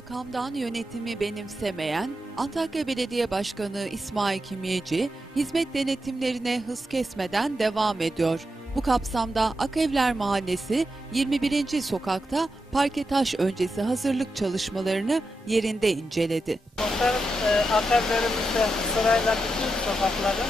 makamdan yönetimi benimsemeyen Antakya Belediye Başkanı İsmail Kimyeci, hizmet denetimlerine hız kesmeden devam ediyor. Bu kapsamda Akevler Mahallesi 21. sokakta parke taş öncesi hazırlık çalışmalarını yerinde inceledi. Muhtarım e, aferlerimizde sırayla bütün sokakları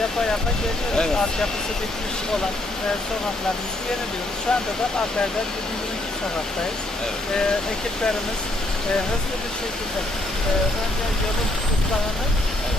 yapa yapa geliyoruz. Evet. Altyapısı bitmiş olan e, sokaklarımızı yeniliyoruz. Şu anda da aferler 22 sokaktayız. Evet. E, ekiplerimiz e, hızlı bir şekilde e, önce yolun ıslahını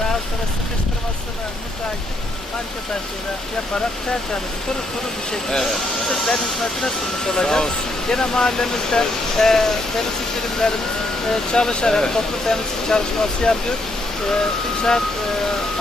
daha sonra sıkıştırmasını müteakip parke taşıyla yaparak tertemiz, kuru kuru bir şekilde Evet. sizlerin hizmetine sunmuş olacak. Yine mahallemizde e, temizlik birimlerimiz e, çalışarak Evet. toplu temizlik çalışması yapıyor. E, inşaat e,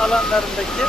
alanlarındaki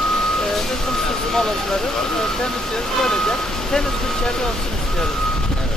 e, lüzumsuz molozları e, temizliyoruz. Böylece temiz bir çevre olsun istiyoruz.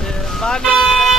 E, mahallemize,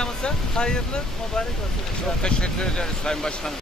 Antakya'mıza hayırlı, mübarek olsun. Çok teşekkür ederiz Sayın Başkanım.